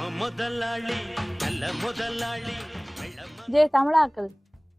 நம்ம முதலாளி நல்ல முதலாளி ஜே தமிழாக்கள்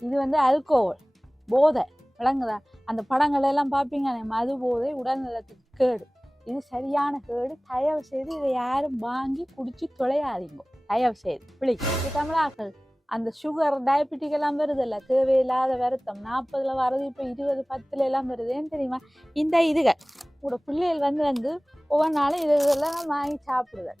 இது வந்து அல்கோஹோல் போதை விளங்குதா அந்த படங்கள் எல்லாம் பார்ப்பீங்க மது போதை உடல்நலத்துக்கு கேடு. இது சரியான கேடு. தயவு செய்து இதை யாரும் வாங்கி குடிச்சு தொலையாதீங்க. தயவு செய்து. பிள்ளைக்கு தமிழாக்கள் அந்த சுகர் டயபெட்டிக் எல்லாம் வருது இல்லை தேவையில்லாத வருத்தம். நாற்பதுல வரது இப்போ இருபது பத்துல எல்லாம் வருது. தெரியுமா? இந்த இதுகள். உங்களோட பிள்ளைகள் வந்து வந்து ஒவ்வொரு நாளும் இது இதெல்லாம் வாங்கி சாப்பிடுதல்.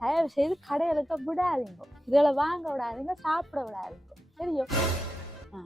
தயவு செய்து கடைகளுக்கு விடாதீங்க. இதில் வாங்க விடாதீங்க சாப்பிட விடாதீங்க. தெரியும் ஆ.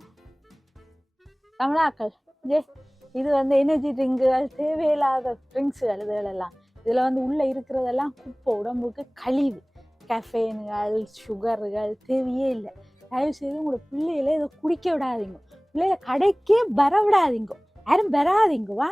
கமலாக்கள் ஜே இது வந்து எனர்ஜி ட்ரிங்குகள் தேவையில்லாத ட்ரிங்க்ஸுகள் இதுகளெல்லாம் இதில் வந்து உள்ளே இருக்கிறதெல்லாம் குப்பை உடம்புக்கு கழிவு. கஃபேனுகள் சுகருகள் தேவையே இல்லை. தயவு செய்து உங்களோட பிள்ளைகளை இதை குடிக்க விடாதீங்க. பிள்ளைகளை கடைக்கே வர விடாதீங்க. யாரும் வராதீங்க வா.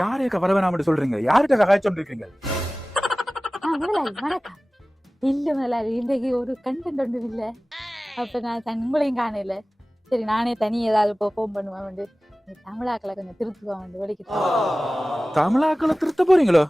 யாரையக்கா வர வேணாம் சொல்றீங்க? யார்கிட்ட காய்ச்சி இருக்கீங்க வணக்கம் இல்லை முதலாளி இன்றைக்கு ஒரு கண்டென்ட் ஒன்றும் இல்லை. அப்போ நான் உங்களையும் காணல. சரி நானே தனி ஏதாவது இப்போ ஃபோன் பண்ணுவேன் வந்து தமிழாக்களை கொஞ்சம் திருத்துவேன் வந்து வலிக்கு தமிழாக்களை திருத்த போறீங்களோ?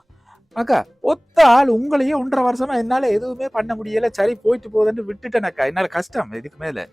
அக்கா ஒத்த ஆள் உங்களையே ஒன்றரை வருஷமா என்னால எதுவுமே பண்ண முடியல. சரி போயிட்டு போகுதுன்னு விட்டுட்டேனக்கா என்னால கஷ்டம். இதுக்கு மேல.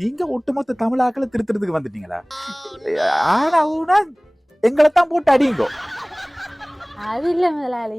நீங்க ஒட்டுமொத்த தமிழாக்களை திருத்துறதுக்கு வந்துட்டீங்களா? ஆனா எங்களை தான் போட்டு அடிங்கோ அது இல்லை முதலாளி.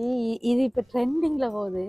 இது இப்போ ட்ரெண்டிங்கில் போகுது.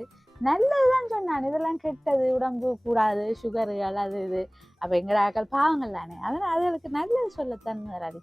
நல்லதுதான் சொன்னான். இதெல்லாம் கெட்டது. உடம்பு கூடாது. சுகருகள் அது இது. அப்போ எங்கட ஆக்கள் பாவங்கள் தானே? அதனால் அதுகளுக்கு நல்லது சொல்லத்தான் முதலாளி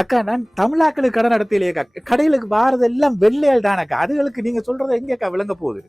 அக்கா நான் தமிழாக்களுக்கு கடை நடத்திலேக்கா கடைகளுக்கு வாரதெல்லாம் வெள்ளையால் தானக்கா அதுகளுக்கு நீங்க சொல்றத எங்கக்கா விளங்க போகுது?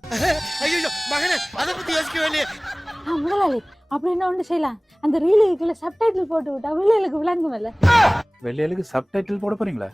முதலாளி அப்படின்னு ஒன்று செய்யலாம்? அந்த ரீலுக்குள்ள சப்டைட்டில் போட்டு விட்டா பிள்ளைகளுக்கு விளங்குமல்ல வெள்ளையாளுக்கு சப்டைட்டில் போட போறீங்களா?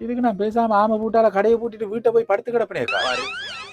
இதுக்கு நான் பேசாம ஆம பூட்டால கடையை பூட்டிட்டு வீட்டை போய் படுத்து கிடப்பினேக்கா பாரு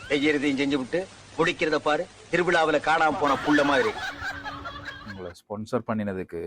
செய்யறதையும் செஞ்சு விட்டு குடிக்கிறத பாரு திருவிழாவுல காணாம போன புள்ள மாதிரி. உங்களை ஸ்பான்சர் பண்ணினதுக்கு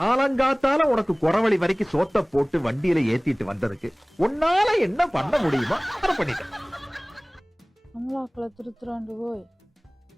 காலங்காத்தால உனக்கு குறவழி வரைக்கும் சோத்த போட்டு வண்டியில ஏத்திட்டு வந்ததுக்கு உன்னால என்ன பண்ண முடியுமோ அதை பண்ணிட்டேன். அமலாக்களை திருத்துறாண்டு போய்.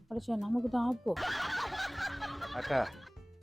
படிச்சா நமக்கு தான் ஆப்போ. அக்கா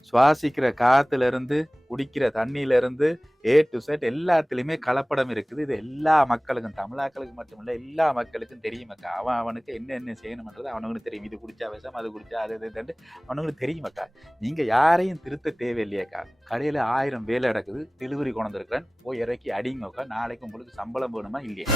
சுவாசிக்கிற காத்துல இருந்து குடிக்கிற தண்ணியில இருந்து ஏ டு செட் எல்லாத்துலேயுமே கலப்படம் இருக்குது. இது எல்லா மக்களுக்கும் தமிழாக்களுக்கு மட்டும் இல்லை எல்லா மக்களுக்கும் தெரியும் அக்கா. அவன் அவனுக்கு என்னென்ன என்ன செய்யணும்ன்றது அவனுக்கு தெரியும். இது குடிச்சா விஷம் அது குடிச்சா அது இதுன்ட்டு அவனுக்கு தெரியும் அக்கா. நீங்கள் யாரையும் திருத்த தேவையில்லையக்கா கடையில் ஆயிரம் வேலை நடக்குது. டெலிவரி கொண்டு இருக்கிறேன் போய் இறக்கி அடிங்க அக்கா. நாளைக்கு உங்களுக்கு சம்பளம் வேணுமா இல்லையா?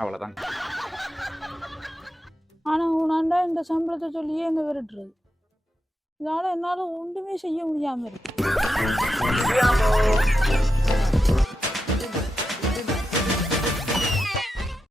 அவ்வளோதான் ஆனால் உனாண்டா இந்த சம்பளத்தை சொல்லியே இந்த விரட்டுறது இதனால என்னால ஒன்றுமே செய்ய முடியாம இருக்கு.